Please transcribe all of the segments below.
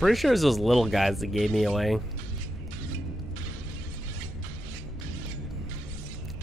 pretty sure it's those little guys that gave me away.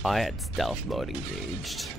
I had stealth mode engaged.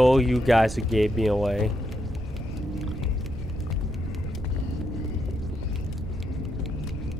So you guys who gave me away.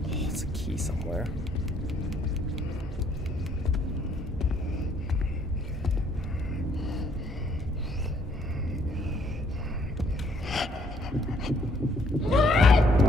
Oh, it's a key somewhere.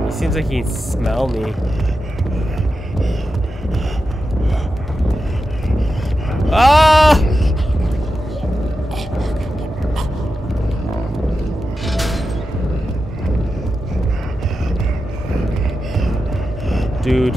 He seems like he can smell me. Ah! Dude.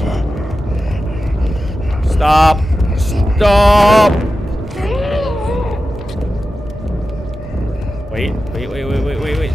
Stop. Stop. Wait, wait, wait, wait, wait, wait, wait.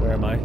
Where am I?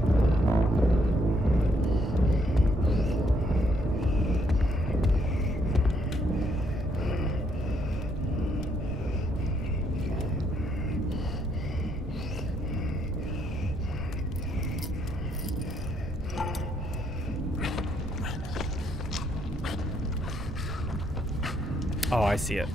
Oh, I see it.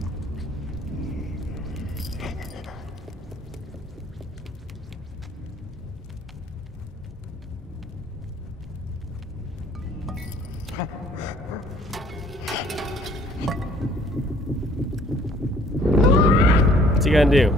What's he gonna do?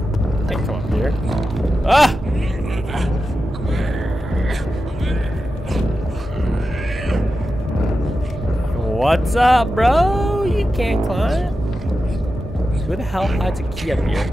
Can't come up here. Ah! What's up, bro? You can't climb. Who the hell hides a key up here?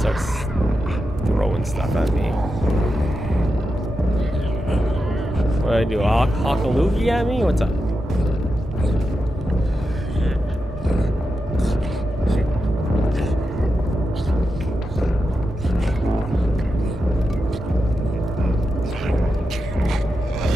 Starts throwing stuff at me. What do I do? Hawk, at me? What's up?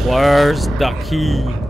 Where's the key?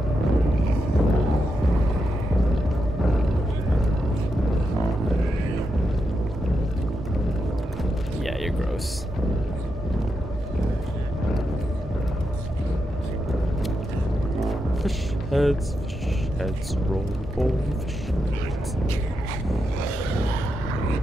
Heads, fish heads, roll, roll, fish heads.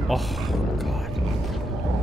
Oh, God.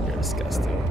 You're disgusting.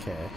Okay.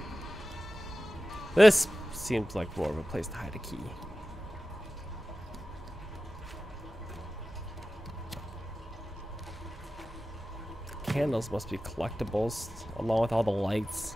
This seems like more of a place to hide a key. Candles must be collectibles, along with all the lights.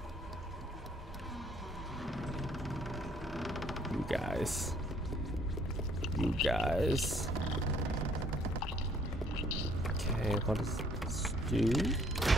You guys. You guys. Okay, what does this do?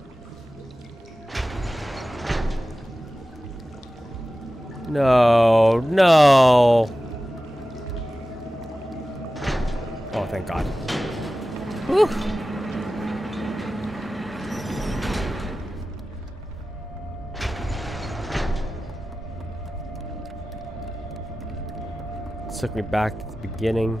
Back to the beginning.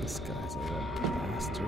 This guy's a bastard.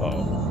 Oh.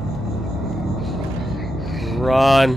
Run.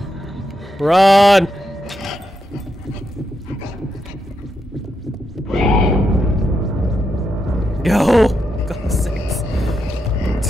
Run.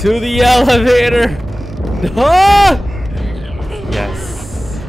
To the elevator! Ah! Yes.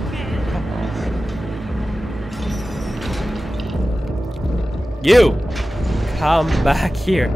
You! Come back here.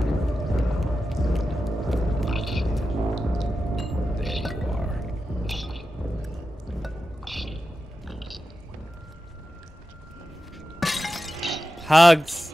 There you are. Hugs.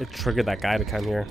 It triggered that guy to come here.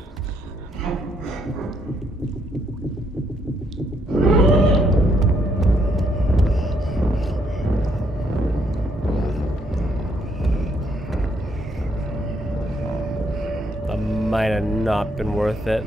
That might have not been worth it.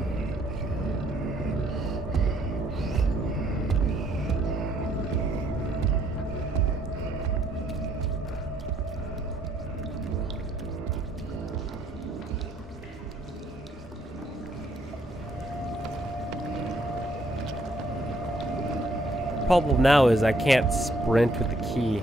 Problem now is I can't sprint with the key.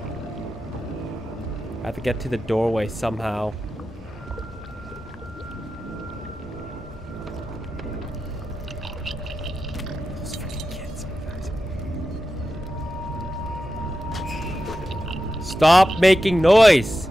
I have to get to the doorway somehow. Stop making noise!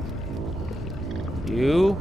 You.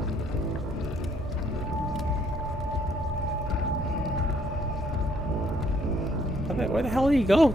Where the- Where the hell did he go?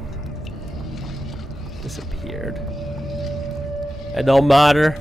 It don't matter.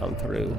I'm through.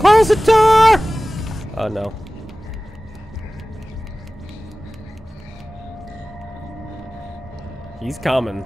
Close the door! Oh no. He's coming.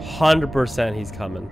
100% he's coming.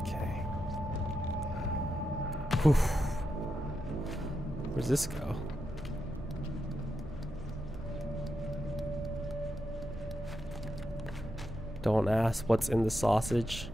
Okay. Whew. Where's this go? Don't ask what's in the sausage.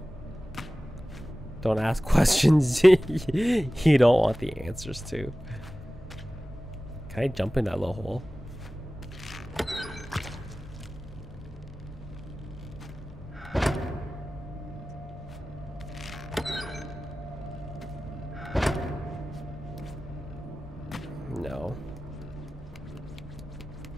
Don't ask questions you don't want the answers to. Can I jump in that little hole?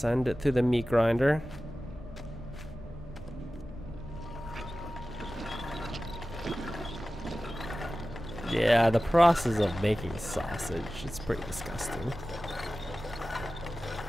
Send it through the meat grinder. Yeah, the process of making sausage is pretty disgusting.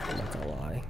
I'm not gonna lie.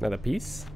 Another piece?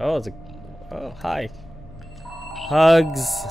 Oh, it's a. Oh, hi. Hugs.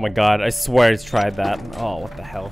Oh my god, I swear I tried that. Oh, what the hell.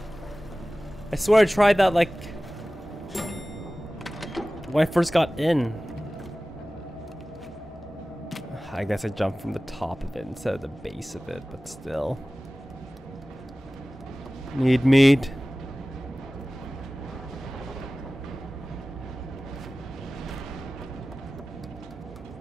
I swear I tried that like when I first got in. I guess I jumped from the top of it instead of the base of it, but still. Need meat.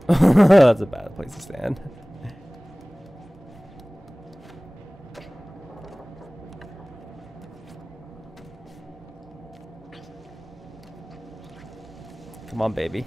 That's a bad place to stand. Come on, baby.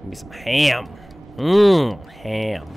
Give me some ham. Mmm, ham.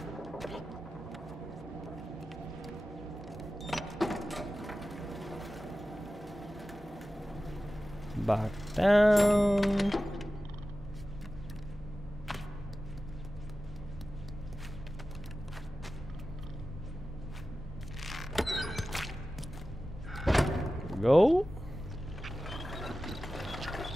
Back down.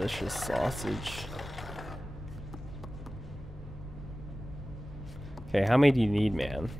Delicious sausage. Okay, how many do you need, man?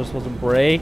Are supposed to break.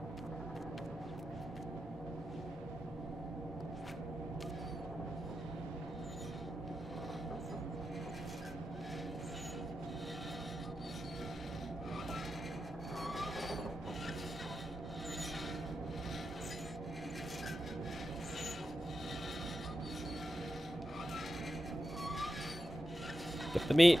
Get the meat.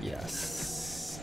Yes.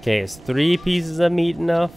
Okay, is three pieces of meat enough?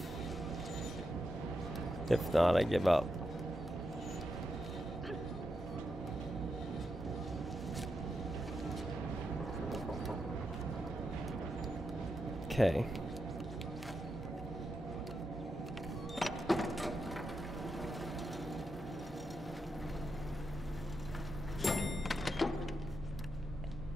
If not, I give up. Okay.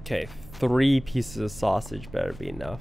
Okay, three pieces of sausage better be enough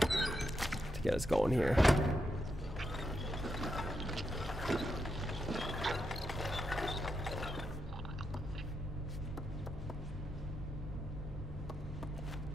to get us going here.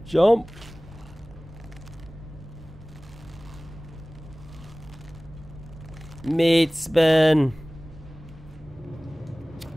Jump. Meat spin.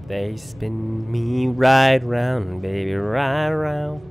They spin me right round, baby, right round.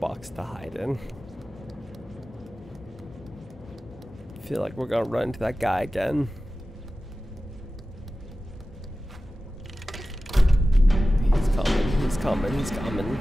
Box to hide in. Feel like we're gonna run into that guy again. He's coming, he's coming, he's coming.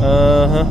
Uh-huh.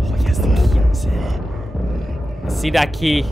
Oh, yes, the key is in. See that key?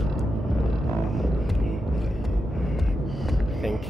I think.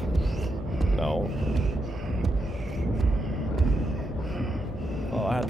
No. Oh, I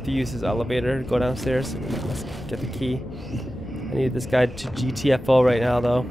have, to use his elevator to go downstairs. Let's get the key. I need this guy to GTFO right now, though.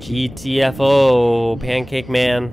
GTFO, Pancake Man.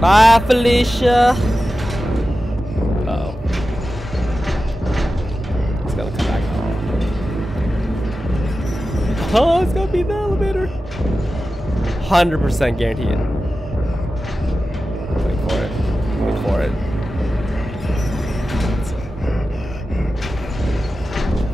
Bye, Felicia. Gonna be the elevator. 100% guarantee it. Wait for it. Wait for it.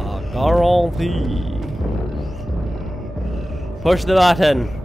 A guarantee. Push the button.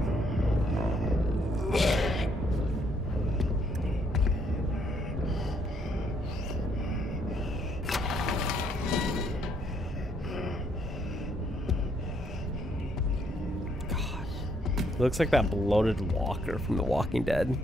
Looks like that bloated walker from The Walking Dead.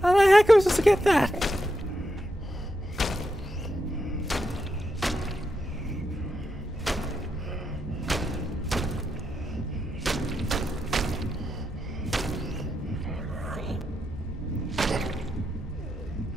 How the heck am I supposed to get that?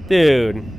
Dude.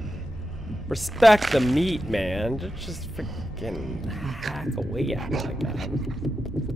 Respect the meat, man. Just freaking hack away at it like that.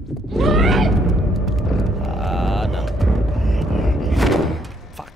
Fuck.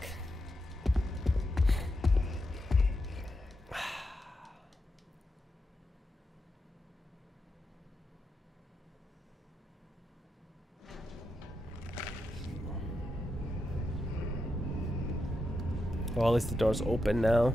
Well, at least the door's open now.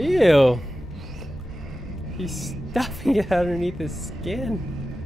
Ew. He's stuffing it underneath his skin.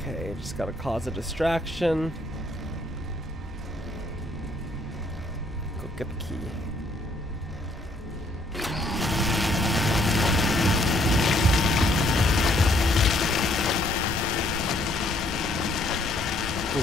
Okay, just gotta cause a distraction. Go get the key.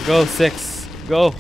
Go, six. Go.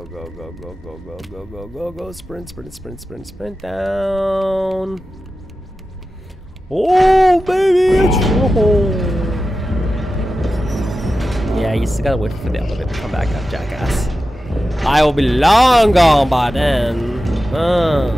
Go, go, go, go, go, go, go, go, go. Sprint, sprint, sprint, sprint, sprint down. Oh, baby, oh. Yeah, you still gotta wait for the elevator to come back up, jackass. I will be long gone by then. Uh.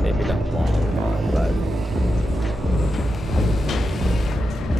Maybe not long gone, but.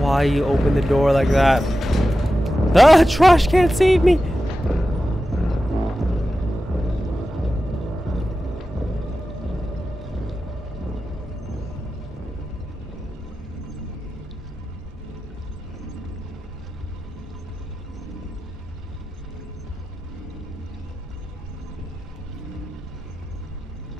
Why you open the door like that? Ah, trash can't save me!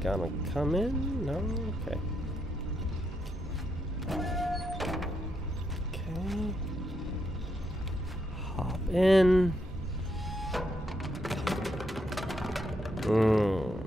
Gonna come in? No? Okay. In. Mm.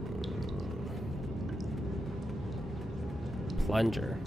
Plunger.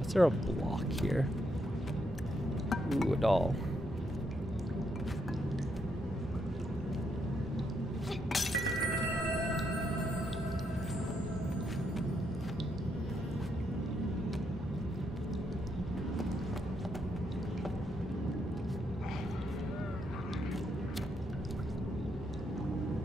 Is there a block here? Ooh, a doll.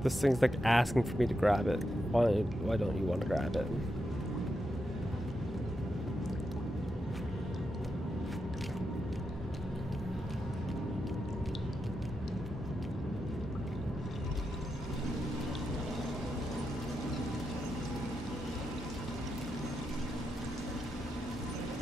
This thing's like asking for me to grab it. Why why don't you want to grab it?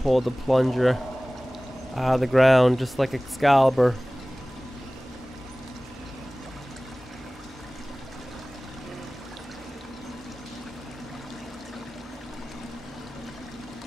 Pull the plunger out of the ground just like Excalibur.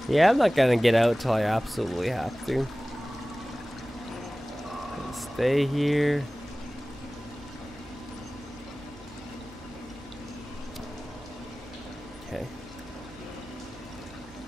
Yeah, I'm not gonna get out till I absolutely have to. Stay here. Okay.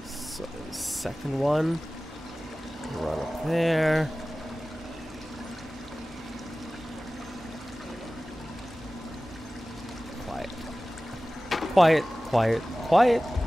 So, second one. Run up there. Quiet. Quiet, quiet, quiet.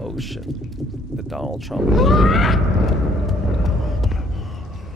Oh shit. The Donald Trump.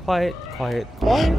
Quiet, quiet, quiet.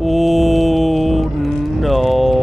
Oh no.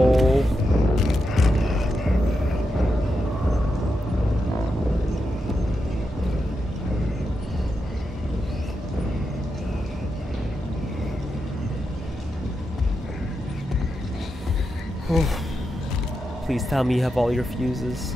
Please tell me you have all your fuses.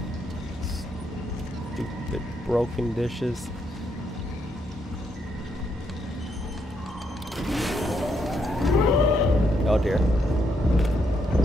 Stupid broken dishes. Oh dear.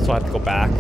So I have to go back.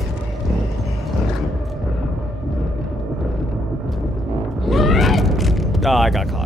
Oh, I got caught.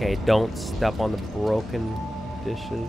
Okay, don't step on the broken dishes.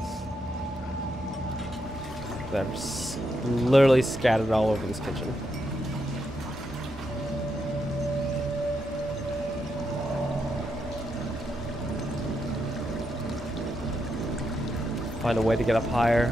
That are literally scattered all over this kitchen. Find a way to get up higher.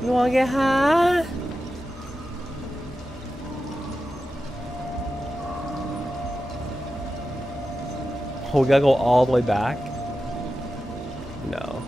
You wanna get high? We gotta go all the way back? No.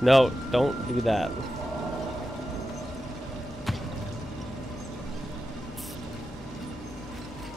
No, don't do that.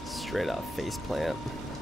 Straight up face plant.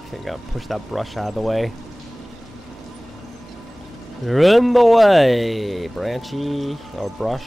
Okay, gotta push that brush out of the way. You're in the way, Branchy or brush.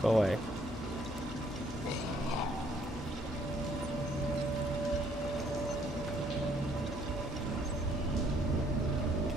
Go away.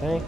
Okay.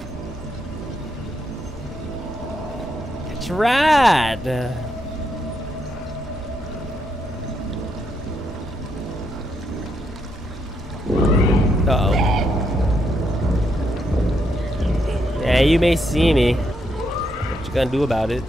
It's. Uh oh. Yeah, you may see me. What you gonna do about it?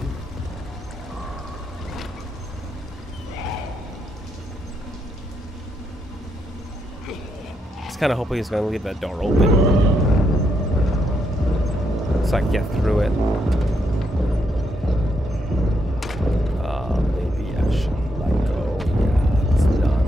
Just kind of hoping he's gonna leave that door open so I can get through it. Uh, maybe I should let go. Yeah, it's done.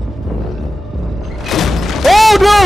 Oh no!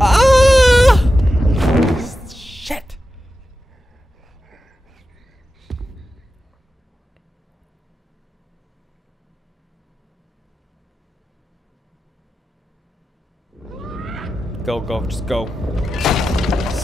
Ah! Shit! Go, go, just go.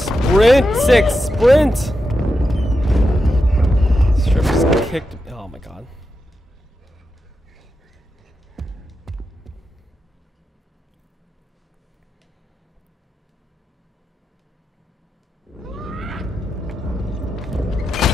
Sprint six, sprint. Strip just kicked. Oh my god.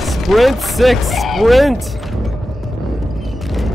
Sprint six, sprint.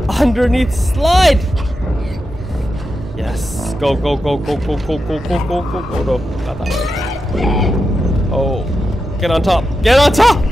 Underneath slide. Yes. Go, go, go, go, go, go, go, go, go, go, go, not that way. Oh, get on top. Get on top!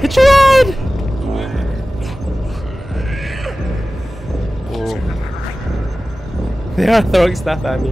Hit your ride! Oh. They are throwing stuff at me.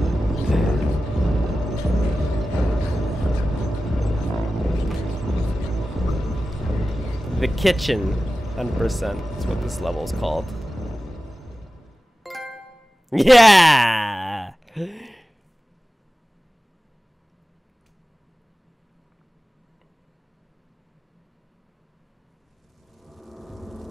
The kitchen, 100%. That's what this level is called. Yeah!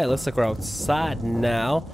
Alright, looks like we're outside now.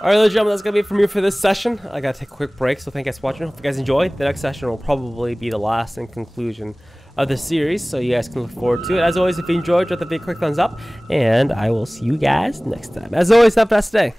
Alright, ladies and gentlemen, that's going to be it from me for this session. I got to take a quick break, so thank you guys for watching. Hope you guys enjoyed. The next session will probably be the last and conclusion of the series, so you guys can look forward to it. As always, if you enjoyed, drop the a quick thumbs up, and I will see you guys next time. As always, have a best day.